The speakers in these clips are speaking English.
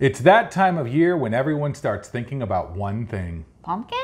It's that time of year when everyone starts thinking about one thing. Pumpkin?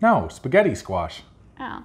No, spaghetti squash. Oh.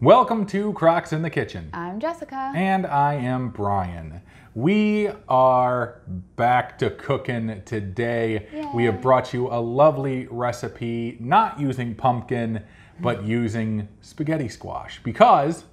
Welcome to Krocks in the Kitchen. I'm Jessica. And I am Brian. We are back to cooking today. We have brought you a lovely recipe, not using pumpkin, but using spaghetti squash. Because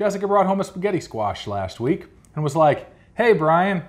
Jessica brought home a spaghetti squash last week and was like, hey, Brian,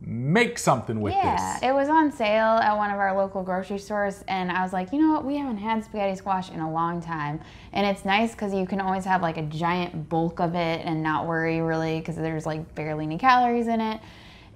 make something with yeah, this. Yeah, it was on sale at one of our local grocery stores, and I was like, you know what? We haven't had spaghetti squash in a long time, and it's nice because you can always have like a giant bulk of it and not worry really because there's like barely any calories in it.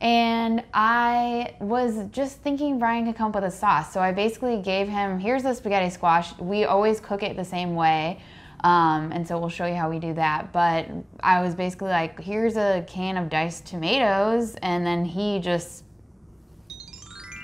And I was just thinking Brian could come up with a sauce, so I basically gave him here's the spaghetti squash. We always cook it the same way. Um, and so we'll show you how we do that. But I was basically like, here's a can of diced tomatoes, and then he just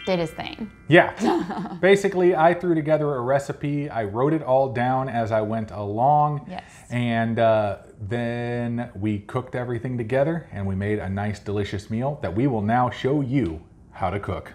did his thing. Yeah. Basically, I threw together a recipe. I wrote it all down as I went along. Yes. And uh, then we cooked everything together and we made a nice, delicious meal that we will now show you how to cook.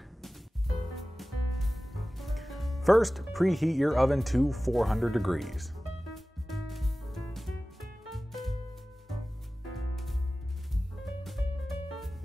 First, preheat your oven to 400 degrees.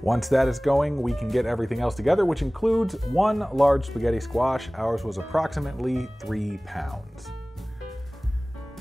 Once that is going, we can get everything else together, which includes one large spaghetti squash. Ours was approximately three pounds.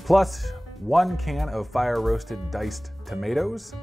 Plus one can of fire roasted diced tomatoes,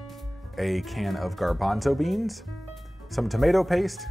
a can of garbanzo beans, some tomato paste,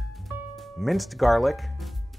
minced garlic,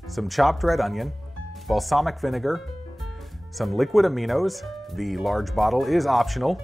some chopped red onion, balsamic vinegar, some liquid aminos, the large bottle is optional,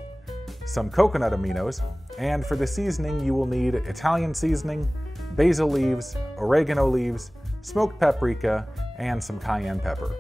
some coconut aminos, and for the seasoning, you will need Italian seasoning, basil leaves, oregano leaves, smoked paprika, and some cayenne pepper.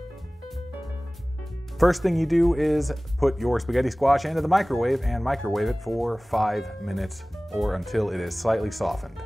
First thing you do is put your spaghetti squash into the microwave and microwave it for five minutes or until it is slightly softened.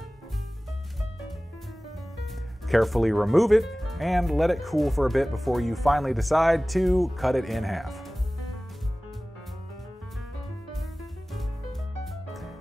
Carefully remove it and let it cool for a bit before you finally decide to cut it in half.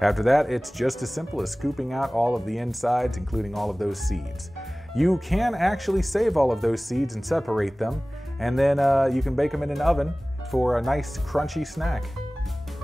After that, it's just as simple as scooping out all of the insides, including all of those seeds. You can actually save all of those seeds and separate them, and then uh, you can bake them in an oven for a nice crunchy snack.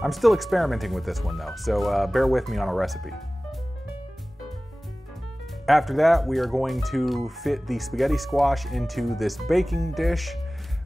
I'm still experimenting with this one though, so uh, bear with me on a recipe. After that, we are going to fit the spaghetti squash into this baking dish.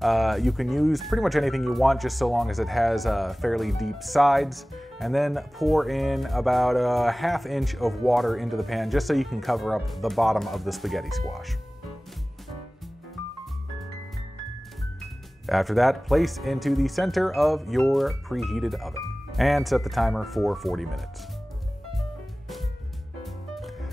Uh, you can use pretty much anything you want just so long as it has uh, fairly deep sides. And then pour in about a half inch of water into the pan just so you can cover up the bottom of the spaghetti squash. After that, place into the center of your preheated oven and set the timer for 40 minutes.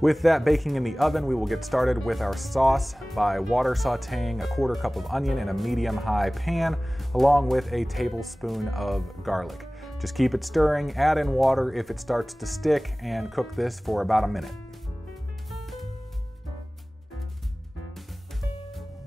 With that baking in the oven, we will get started with our sauce by water sauteing a quarter cup of onion in a medium-high pan, along with a tablespoon of garlic. Just keep it stirring, add in water if it starts to stick, and cook this for about a minute.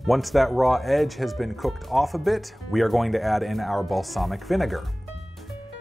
Once that raw edge has been cooked off a bit, we are going to add in our balsamic vinegar.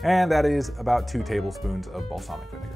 And that is about two tablespoons of balsamic vinegar.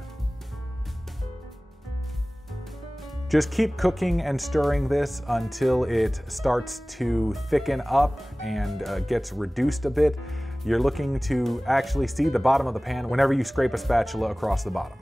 Just keep cooking and stirring this until it starts to thicken up and uh, gets reduced a bit. You're looking to actually see the bottom of the pan whenever you scrape a spatula across the bottom.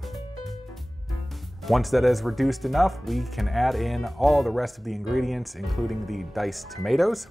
Once that is reduced enough, we can add in all the rest of the ingredients, including the diced tomatoes,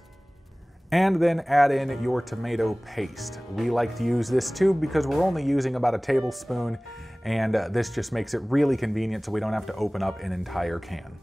and then add in your tomato paste. We like to use this too because we're only using about a tablespoon and uh, this just makes it really convenient so we don't have to open up an entire can.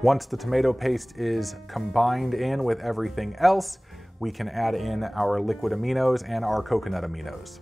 Once the tomato paste is combined in with everything else, we can add in our liquid aminos and our coconut aminos.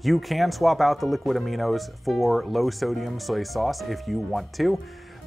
You can swap out the liquid aminos for low sodium soy sauce if you want to,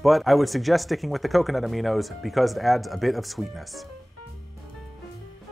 but I would suggest sticking with the coconut aminos because it adds a bit of sweetness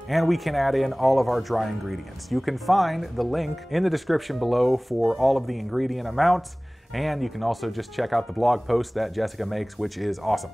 and we can add in all of our dry ingredients. You can find the link in the description below for all of the ingredient amounts, and you can also just check out the blog post that Jessica makes, which is awesome.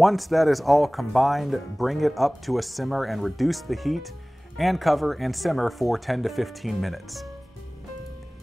Once that is all combined, bring it up to a simmer and reduce the heat and cover and simmer for 10 to 15 minutes.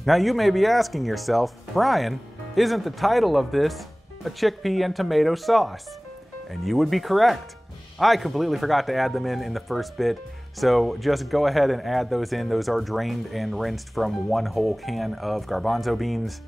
Now you may be asking yourself, Brian, isn't the title of this a chickpea and tomato sauce? And you would be correct. I completely forgot to add them in in the first bit, so just go ahead and add those in. Those are drained and rinsed from one whole can of garbanzo beans.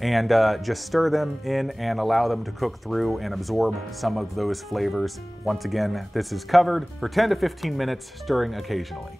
And uh, just stir them in and allow them to cook through and absorb some of those flavors. Once again, this is covered for 10 to 15 minutes, stirring occasionally.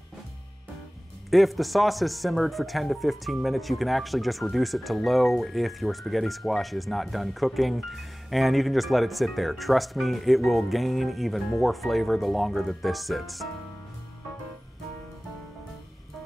If the sauce is simmered for 10 to 15 minutes, you can actually just reduce it to low if your spaghetti squash is not done cooking, and you can just let it sit there. Trust me, it will gain even more flavor the longer that this sits.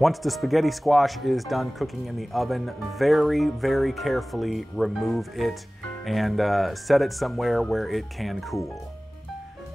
Once the spaghetti squash is done cooking in the oven, very, very carefully remove it and uh, set it somewhere where it can cool.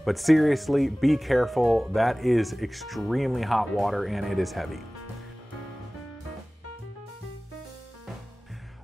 But seriously, be careful. That is extremely hot water and it is heavy.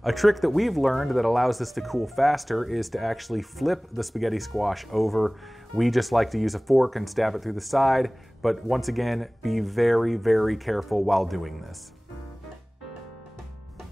A trick that we've learned that allows this to cool faster is to actually flip the spaghetti squash over. We just like to use a fork and stab it through the side, but once again, be very, very careful while doing this.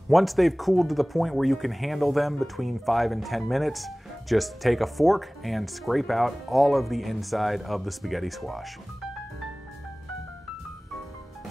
Once they've cooled to the point where you can handle them between 5 and 10 minutes, just take a fork and scrape out all of the inside of the spaghetti squash.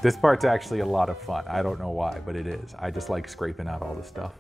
This part's actually a lot of fun. I don't know why, but it is. I just like scraping out all the stuff.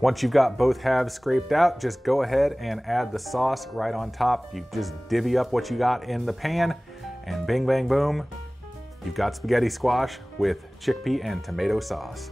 Once you've got both halves scraped out, just go ahead and add the sauce right on top. You just divvy up what you got in the pan and bing, bang, boom, you've got spaghetti squash with chickpea and tomato sauce.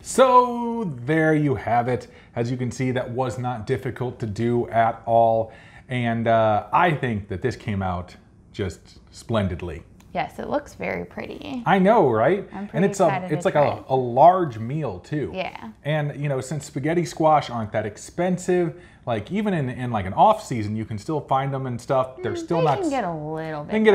So there you have it. As you can see, that was not difficult to do at all. And uh, I think that this came out just splendidly. Yes, it looks very pretty. I know, right? I'm and pretty it's a it's like a, a large meal too. Yeah. And you know, since spaghetti squash aren't that expensive, like even in, in like an off season, you can still find them and stuff. They're still they not can get a little bit. they can get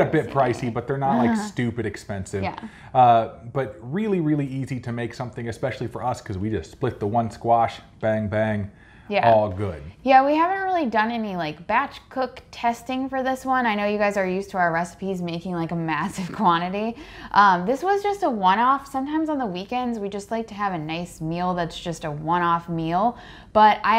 a bit pricey. pricey, but they're not like stupid expensive. Yeah. Uh, but really, really easy to make something, especially for us, because we just split the one squash, bang, bang, Yeah. all good. Yeah, we haven't really done any like batch cook testing for this one. I know you guys are used to our recipes making like a massive quantity. Um, this was just a one off. Sometimes on the weekends, we just like to have a nice meal that's just a one off meal. But I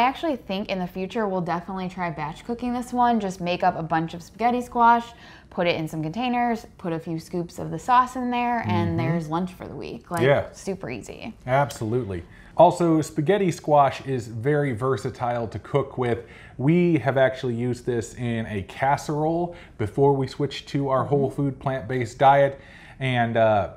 actually think in the future, we'll definitely try batch cooking this one. Just make up a bunch of spaghetti squash, put it in some containers, put a few scoops of the sauce in there, and there's lunch for the week. Like, Yeah. super easy. Absolutely. Also, spaghetti squash is very versatile to cook with. We have actually used this in a casserole before we switched to our whole food plant based diet, and uh,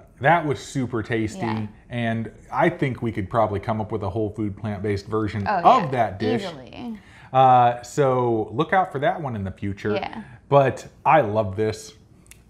that was super tasty. Yeah. And I think we could probably come up with a whole food plant based version Oh, of yeah, that dish. Easily. Uh, so look out for that one in the future. Yeah. But I love this.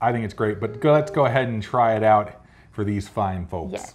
I think it's great. But go, let's go ahead and try it out for these fine folks. Yes.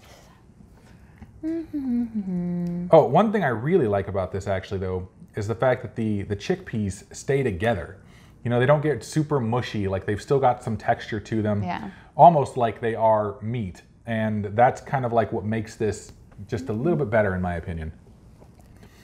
Oh, one thing I really like about this actually though is the fact that the the chickpeas stay together. You know, they don't get super mushy, like they've still got some texture to them. Yeah. Almost like they are meat. And that's kind of like what makes this just a little bit better in my opinion.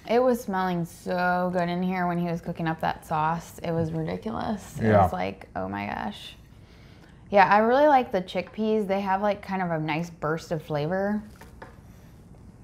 It was smelling so good in here when he was cooking up that sauce. It was ridiculous. It was like, oh my gosh. Yeah, I really like the chickpeas. They have like kind of a nice burst of flavor.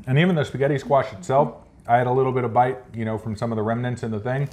And even the spaghetti squash itself, I had a little bit of bite, you know, from some of the remnants in the thing.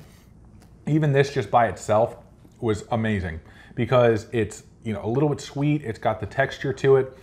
Even this just by itself was amazing because it's, you know, a little bit sweet, it's got the texture to it.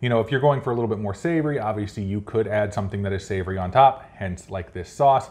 You know, if you're going for a little bit more savory, obviously you could add something that is savory on top, hence like this sauce,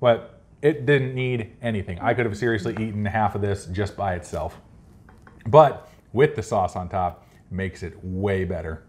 but it didn't need anything. I could have seriously eaten half of this just by itself. But with the sauce on top, makes it way better.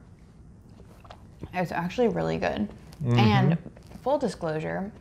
It's actually really good. Mm-hmm. And full disclosure,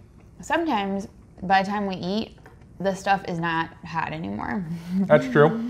sometimes by the time we eat, the stuff is not hot anymore. That's true.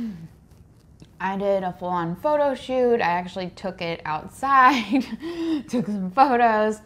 I did a full on photo shoot. I actually took it outside, took some photos,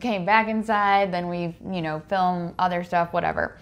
came back inside. Then we, you know, film other stuff, whatever.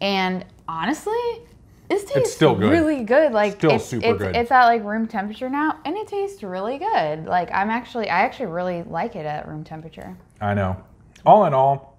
And honestly, this tastes still good. really good. Like Still it's, super it's, good. It's at like room temperature now, and it tastes really good. Like I'm actually, I actually really like it at room temperature. I know. All in all,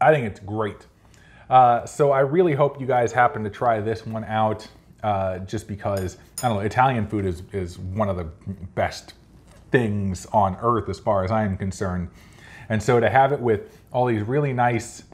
I think it's great. Uh, so I really hope you guys happen to try this one out uh, just because, I don't know, Italian food is, is one of the best things on earth as far as I am concerned. And so to have it with all these really nice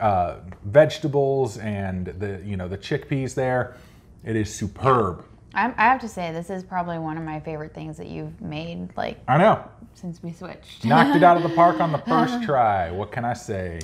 uh, vegetables and the, you know, the chickpeas there, it is superb. I'm, I have to say, this is probably one of my favorite things that you've made, like, I know. since we switched. Knocked it out of the park on the first try. What can I say?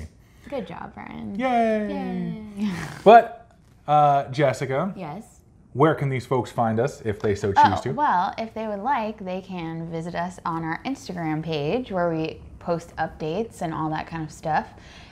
Good job, Brian. Yay! Yay. But, uh, Jessica, yes. Where can these folks find us if they so choose Oh, to? well, if they would like, they can visit us on our Instagram page where we post updates and all that kind of stuff.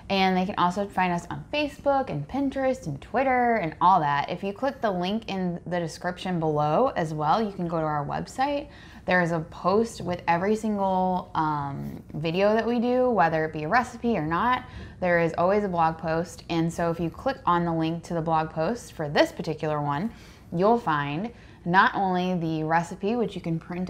And they can also find us on Facebook and Pinterest and Twitter and all that. If you click the link in the description below as well, you can go to our website. There is a post with every single um, video that we do, whether it be a recipe or not. There is always a blog post. And so if you click on the link to the blog post for this particular one, you'll find not only the recipe, which you can print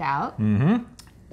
out,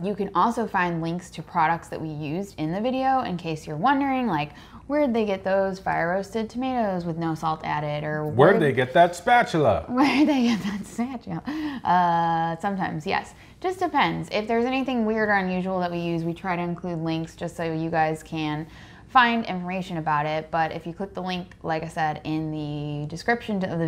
you can also find links to products that we used in the video in case you're wondering, like, where'd they get those fire roasted tomatoes with no salt added? Or Where'd they get that spatula? where did they get that spatula? Uh, sometimes, yes. Just depends. If there's anything weird or unusual that we use, we try to include links just so you guys can find information about it. But if you click the link, like I said, in the description of the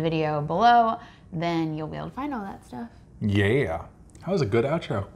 video below, then you'll be able to find all that stuff. Yeah. That was a good outro.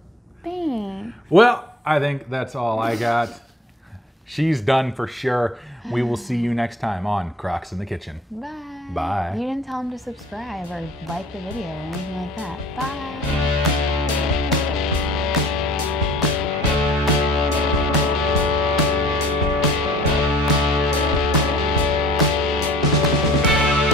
Thanks. Well, I think that's all I got. She's done for sure. We will see you next time on Krocks in the Kitchen. Bye. Bye. You didn't tell them to subscribe or like the video or anything like that. Bye.